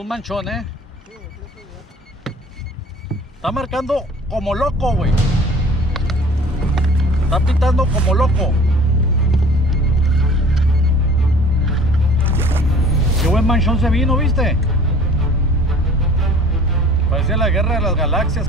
un manchón, ¿eh? Está marcando como loco, güey. Está pitando como loco. Qué buen manchón se vino, ¿viste? Parecía la guerra de las galaxias.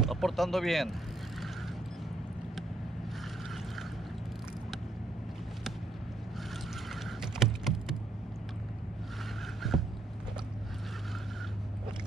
Está portando bien.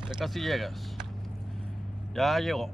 Ya casi llegas. Ya llegó.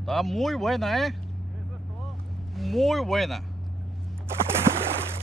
Está muy buena, ¿eh? Muy buena.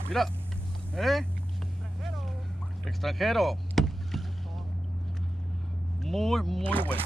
Mira. ¿Eh? Extranjero. Muy, muy bueno.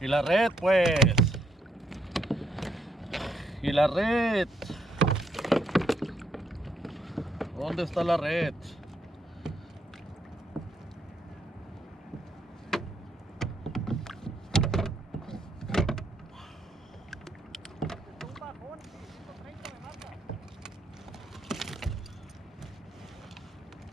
Y la red, pues. Y la red. ¿Dónde está la red?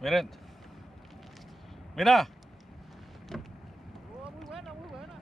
Miren. Mira. muy buena, muy buena.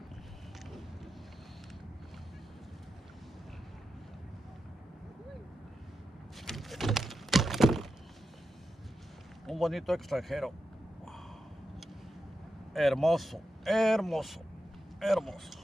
Un bonito extranjero. Hermoso, hermoso, hermoso.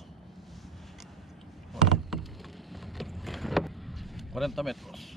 40 metros.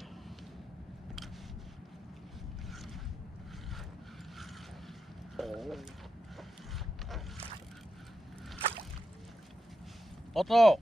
Otro.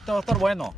Este va a estar bueno.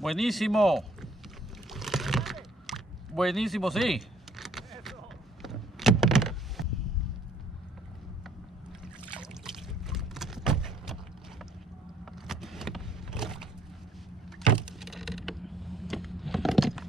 Buenísimo. Buenísimo, sí.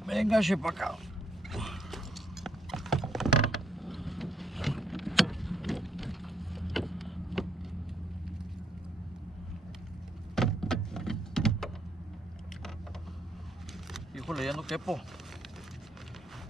Venga, para acá. Híjole, ya no quepo.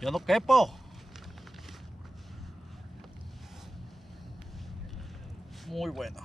Ya no quepo. Muy bueno.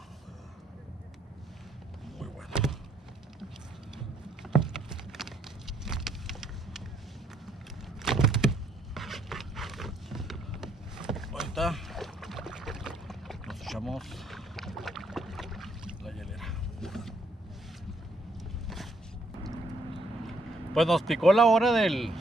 Pues nos picó la hora del...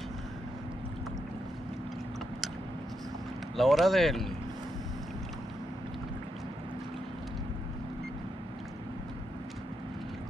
La hora del...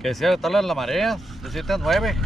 Que decía de estar las mareas, de 7 a 9.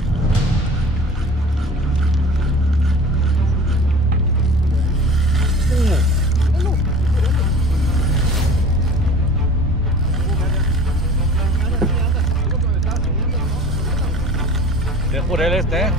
Este, ¿eh?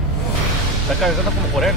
Está cabezando como por él.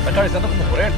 Está cabezando como por él.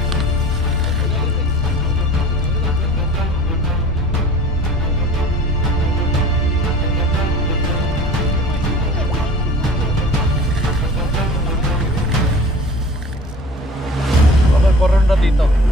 Vamos a correr un ratito.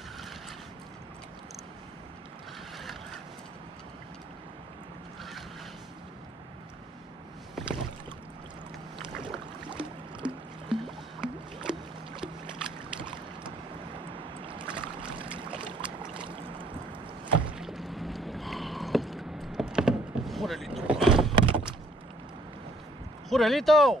Jurelito.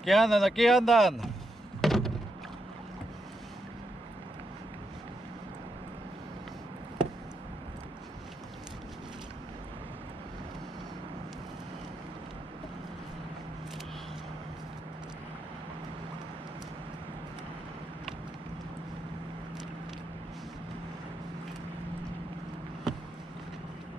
Aquí andan, aquí andan.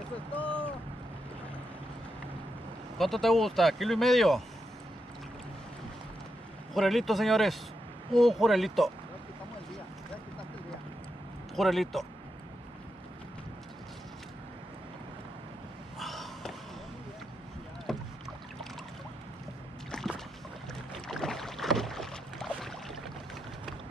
Eso es todo. ¿Cuánto te gusta? ¿Kilo y medio? Jurelito, señores. Un jurelito. Ya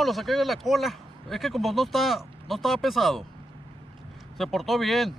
No, lo saqué de la cola. Es que como no está, no estaba pesado. Se portó bien.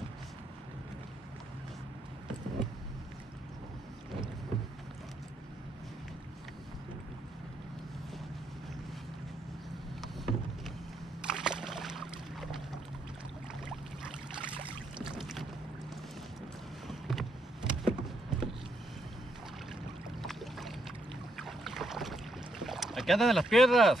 Aquí andan en las piedras.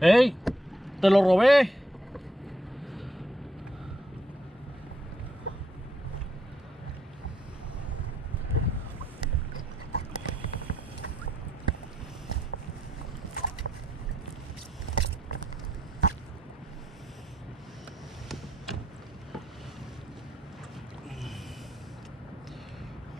Que. ¡Ey! ¡Te lo robé!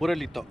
Jurelito.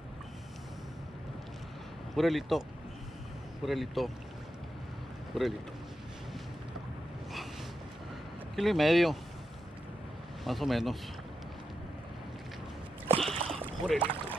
Jurelito. Jurelito. Jurelito. Kilo y medio. Más o menos. Jurelito.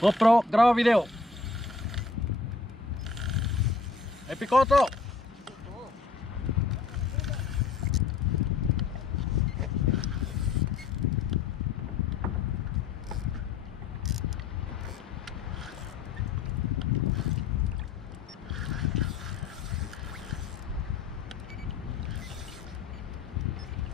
GoPro, grava video. È picotto!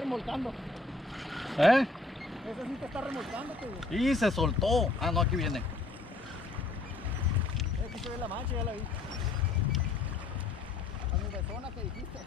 Remolcando. ¿Eh? Ese sí te está remolcando, te. Y se soltó. Ah, no, aquí viene. Eh, Aquí se ve la mancha, ya la vi. A mi besona que dijiste.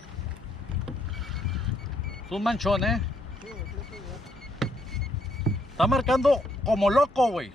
Es un manchón, ¿eh? Sí, ya. Está marcando como loco, güey.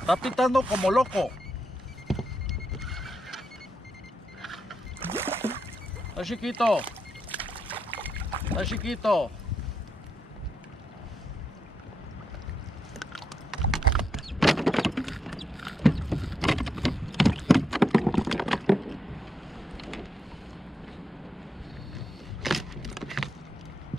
Está pitando como loco. Está chiquito. Está chiquito.